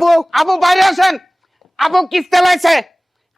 আপু আপু বাইরে আসেন। আপু কিস্তি লাইছে।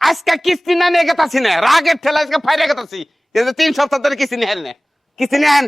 আজকে কিস্তি না নিয়ে গেতাছি না, রাগের ঠেলা আজকে ফাইরে গেতাছি। তিন সপ্তাহ ধরে কিস্তি নিয়ে না। কিস্তি নিয়ে আন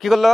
কি করল?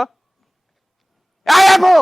এই আপু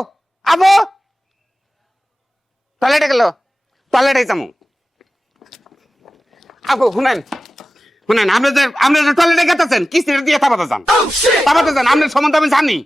আপু টয়লেটে গেল। টয়লেটে যাব আপু শুনেন। শুনেন আপনি যে আপনি যে টয়লেটে গেতেছেন কিস্তিটা দিয়ে তাবাতে যান। তাবাতে যান আপনার সম্বন্ধে আমি জানি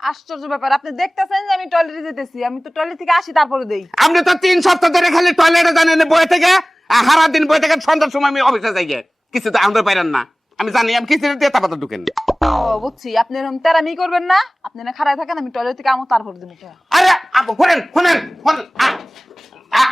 আশ্চর্য ব্যাপার আপনি দেখতেছেন যে আমি টয়লেটে যেতেছি আমি তো টয়লেট থেকে আসি তারপরে দেই। আপনি তো তিন সপ্তাহ ধরে খালি টয়লেটে জানেন বই থেকে আর দিন বই থেকে সন্ধ্যার সময় আমি অফিসে যাই কিছু তো আমাদের পাইরেন না। আমি জানি আমি কিস্তিটা দিয়ে তাবাতে ঢুকেন। ও বুঝছি আপনি এরকম তেরামি করবেন না আপনি না খাড়ায় থাকেন আমি টয়লেট থেকে আমো তারপরে দিব। আরে আপু শুনেন শুনেন শুনেন আ, আ,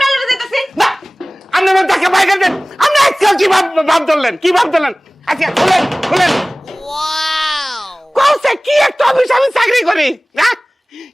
টয়লেটে যেতেছি না আপনি আমার তাকে বাইরে দেন আপনি কি ভাব ভাব ধরলেন? কি ভাব ধরলেন? আচ্ছা খুলেন খুলেন কৌশে কি একটা অফিস আমি চাকরি করি? হ্যাঁ?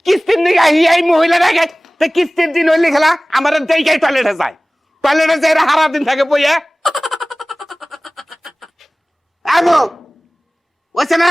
কিস্তির নিয়ে এই মহিলার আগে তো কিস্তির দিন হইলে খেলা আমার দেখাই টয়লেটে যায়। টয়লেটে যায় সারা দিন থাকে বইয়ে। আবো বুঝছে না?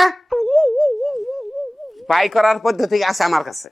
বাই করার পদ্ধতি আছে আমার কাছে।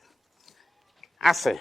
আছে।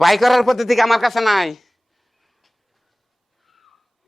বাই করার পদ্ধতি আমার কাছে নাই?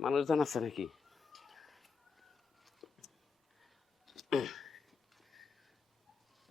মানুষজন আছে নাকি?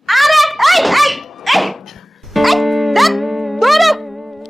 আরে এই এই এই এই দেখ দৌড়ো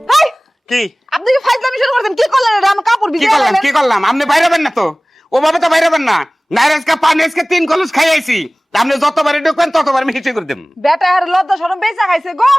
হেই কি? আপনি কি ফাইজলামি শুরু করতেন কি করলেন এটা? আমার কাপড় কি করলাম? কি করলাম? আপনি বাইরে না তো? ওভাবে তো বাইরে না। নাইরাজকে পানি তিন কলস খাই আইছি তা আপনি যতবারই ঢুকবেন ততবার আমি হিসেবে করে দেব। বেটা আর লজ্জা শরম বেচা খাইছে গো।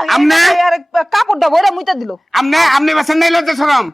আর কাপড়টা বইরা মুইতা দিল। আপনি আপনি বেছেন নাই লজ্জা সরম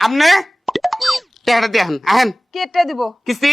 আপনি টেহাটা দিয়ে আহেন। আহেন কেটে দিব। কিস্তি?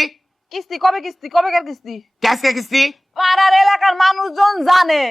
কিস্তি কবে কিস্তি কবে কার কিস্তি? ক্যাশকে কিস্তি? পাড়ার এলাকার মানুষজন জানে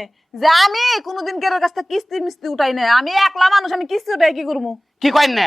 যে আমি কোনোদিন কেউ কাছ থেকে কিস্তি মিস্তি উঠাই না আমি একলা মানুষ আমি কিস্তি উঠাই কি করব? কি করেন না?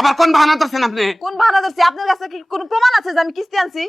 আবার কোন বাহানা করছেন আপনি? কোন বাহানা ধরছি? আপনার কাছে কি কোনো প্রমাণ আছে যে আমি কিস্তি আনছি?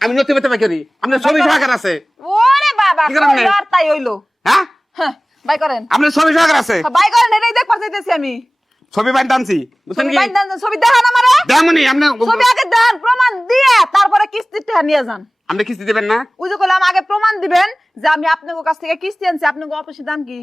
আমি নথি পেতে করি আপনার ছবি সহকার আছে। ওরে বাবা কি করেন আর তাই হইল। হ্যাঁ? হ্যাঁ বাই করেন। আপনার ছবি সহকার আছে। বাই করেন এটাই দেখ পারতেছি আমি। ছবি বাইন টানছি। বুঝছেন ছবি কি? ছবি দেখান আমারে। দেমনি আপনি ছবি আগে দেন প্রমাণ দিয়ে তারপরে কিস্তির টাকা নিয়ে যান। আপনি কিস্তি দেবেন না? ওই যে করলাম আগে প্রমাণ দিবেন যে আমি আপনার কাছ থেকে কিস্তি আনছি আপনার অফিসের দাম কি?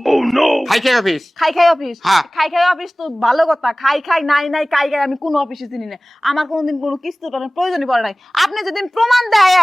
হাই কে অফিস। খাই খাই অফিস। হ্যাঁ। খাই খাই অফিস তো ভালো কথা খাই খাই নাই নাই কাই খাই আমি কোন অফিসে চিনি না। আমার কোনোদিন কোনো কিস্তি ওঠানোর প্রয়োজনই পড়ে নাই। আপনি যেদিন প্রমাণ দেয়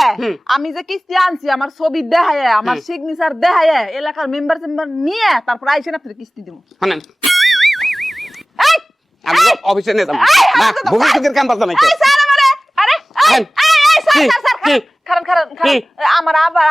আমি যে কিস্তি আনছি আমার ছবি দেখায় আমার সিগনেচার দেখায় এলাকার মেম্বার চেম্বার নিয়ে তারপর আইসেন আপনার কিস্তি দিব। এই, অফিসে নিয়ে যাব। না তো- ভবিষ্যতের কাম বাজা নাই স্যার, আমারে, আরে, আহেন। এই, এই, স্যার, স্যার? খারান, খারান, খারান, আমার আবার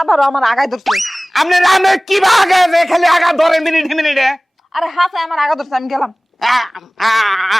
আবার আমার আগায় ধরছে। আপনি রামে কি ভাগে খালি আগা ধরে মিনিট মিনিটে? আরে হ্যাঁ স্যার, আমার আগা ধরছে আমি গেলাম।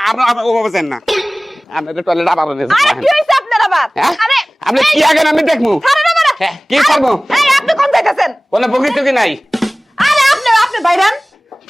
আপনি ও বাবা না। আপনি তো টয়লেট আবার নিয়ে আরে যাবেন কি হয়েছে আপনার আবার? হ্যাঁ? আরে আপনি কি আগে আমি। হ্যাঁ, কি করব? এই, আপনি কোন যাইতেছেন? কোনো বগিত কি নাই? আরে আপনি আপনি বাইরান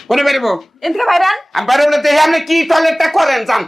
কোনে বেরবো? এদিকে বাইরান। আমি বেরবো না দেখে আপনি কি টয়লেটটা করেন যান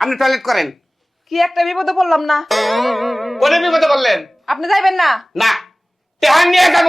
আপনি টয়লেট করেন। কি একটা বিপদে পড়লাম না? কোনে বিপদে বললেন আপনি যাইবেন না? না। তেহান নিয়ে যাব।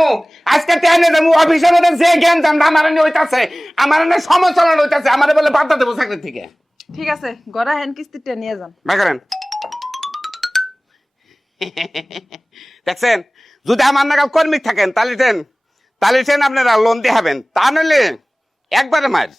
আজকে তেহান নিয়ে যাব অফিসের মধ্যে যে জ্ঞান জান আমার নিয়ে হইতাছে আমার নিয়ে সমচলন হইতাছে আমার বলে বার্তা দেবো চাকরি থেকে। ঠিক আছে গড়া হ্যান কিস্তিটা নিয়ে যান। বাই করেন। দেখছেন? যদি আমার নাগাল কর্মী থাকেন তাহলে ট্রেন তাহলে ট্রেন আপনারা লোন দিয়ে হবেন। তা নাহলে একবারে মার।